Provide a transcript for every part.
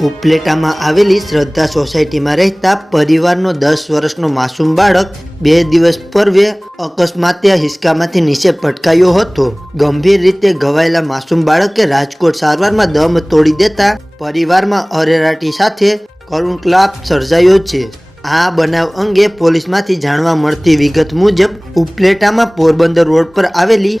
ઉપલેટામાં આવેલી શ્રદ્ધા સોસાયટીમાં રહેતા પરિવારનો દસ વર્ષનો માસૂમ બાળક બે દિવસ પૂર્વે અકસ્માતે હિસકામાંથી નીચે પટકાયો હતો. ગંભીર રીતે ઘવાયેલા માસૂમ બાળકે રાજકોટ સારવારમાં દમ તોડી દેતા પરિવારમાં અરેરાટી સાથે કરુણ ક્લાપ સર્જાયો છે. આ બનાવ અંગે પોલીસમાંથી જાણવા મળતી વિગત મુજબ, ઉપલેટામાં પોરબંદર રોડ પર આવેલી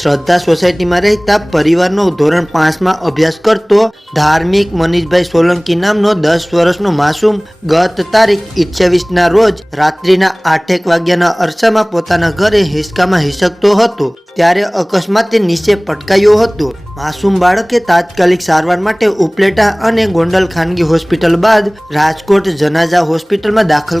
શ્રદ્ધા સોસાયટીમાં રહેતા પરિવારનો ધોરણ પાંચમાં અભ્યાસ કરતો ધાર્મિક મનીષભાઈ સોલંકી નામનો દસ વર્ષનો માસૂમ ગત તારીખ અઠ્યાવીસના રોજ રાત્રિના આઠેક વાગ્યાના અરસામાં પોતાના ઘરે હિસકામાં હિસકતો હતો. ત્યારે અકસ્માતે નીચે પટકાયો હતો. માસૂમ બાળકે તાત્કાલિક સારવાર માટે ઉપલેટા અને ગોંડલ ખાનગી હોસ્પિટલ બાદ રાજકોટ જનાજા હોસ્પિટલમાં દાખલ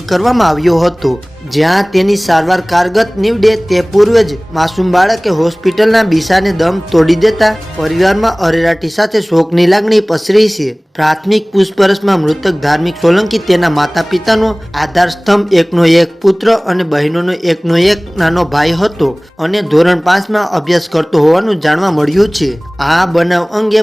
કરવામાં આવ્યો હતો. જ્યાં તેની સારવાર કારગત નીવડે તે પૂર્વે જ માસૂમ બાળકે હોસ્પિટલના બીસાને દમ તોડી દેતા પરિવારમાં અરેરાટી સાથે શોકની લાગણી પસરી છે. પ્રાથમિક પૂછપરછમાં મૃતક ધાર્મિક સોલંકી તેના માતા પિતાનો આધાર સ્તંભ એકનો એક પુત્ર અને બહેનોનો એકનો એક નાનો ભાઈ હતો અને ધોરણ પાંચમાં અભ્યાસ કરતો હોવાનું જાણવા મળ્યું છે. આ બનાવ અંગે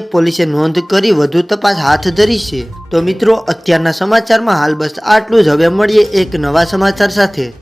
પોલીસે નોંધ કરી વધુ તપાસ હાથ ધરી છે. તો મિત્રો, અત્યારના સમાચારમાં હાલ બસ આટલું જ. હવે મળીએ એક નવા સમાચાર સાથે.